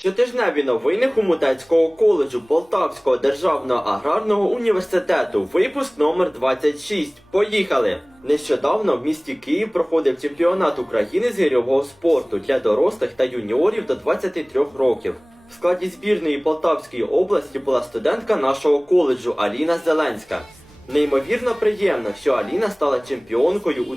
Щотижневі новини Хомутецького коледжу Полтавського державного аграрного університету. Випуск номер 26. Поїхали! Нещодавно в місті Київ проходив чемпіонат України з гірьового спорту для дорослих та юніорів до 23 років. В складі збірної Полтавської області була студентка нашого коледжу Аліна Зеленська. Неймовірно приємно, що Аліна стала чемпіонкою у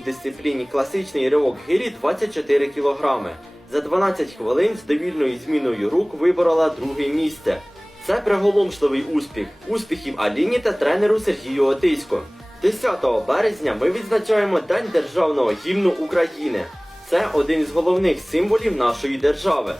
дисципліні класичний ривок гирі 24 кілограми. За 12 хвилин з довільною зміною рук виборола друге місце. Це приголомшливий успіх. Успіхів Аліні та тренеру Сергію Отисько. 10 березня ми відзначаємо День державного гімну України. Це один із головних символів нашої держави.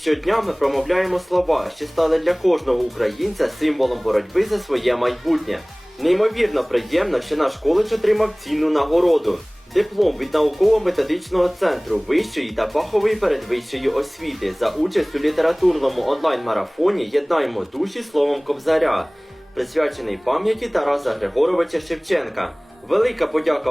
Щодня ми промовляємо слова, що стали для кожного українця символом боротьби за своє майбутнє. Неймовірно приємно, що наш коледж отримав цінну нагороду. Диплом від науково-методичного центру вищої та фахової передвищої освіти за участь у літературному онлайн-марафоні Єднаймо душі словом Кобзаря, присвячений пам'яті Тараса Григоровича Шевченка. Велика подяка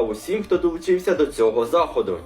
усім, хто долучився до цього заходу.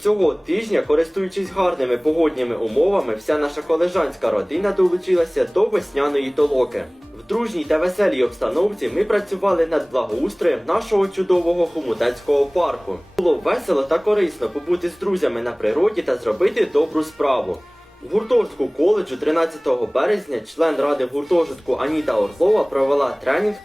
Цього тижня, користуючись гарними погодніми умовами, вся наша колежанська родина долучилася до весняної толоки. В дружній та веселій обстановці ми працювали над благоустроєм нашого чудового хомутецького парку. Було весело та корисно побути з друзями на природі та зробити добру справу. В гуртожитку коледжу 13 березня член ради гуртожитку Аніта Орлова провела тренінг,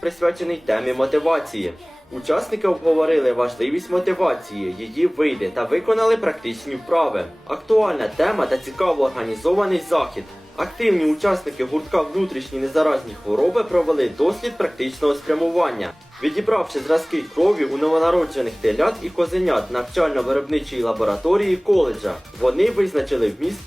присвячений темі мотивації. Учасники обговорили важливість мотивації, її види та виконали практичні вправи. Актуальна тема та цікаво організований захід. Активні учасники гуртка внутрішні незаразні хвороби провели дослід практичного спрямування. Відібравши зразки крові у новонароджених телят і козенят навчально-виробничої лабораторії коледжа, вони визначили вміст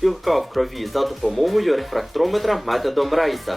білка в крові за допомогою рефрактрометра методом Рейса.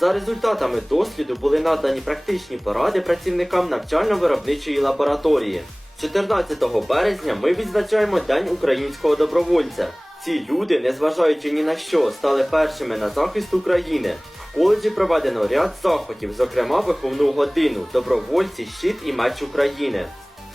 За результатами досліду були надані практичні поради працівникам навчально-виробничої лабораторії. 14 березня ми відзначаємо День українського добровольця. Ці люди, незважаючи ні на що, стали першими на захист України. В коледжі проведено ряд заходів, зокрема виховну годину, добровольці, щит і меч України.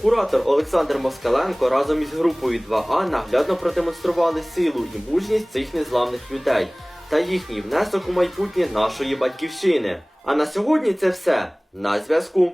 Куратор Олександр Москаленко разом із групою 2А наглядно продемонстрували силу і мужність цих незламних людей та їхній внесок у майбутнє нашої батьківщини. А на сьогодні це все. На зв'язку.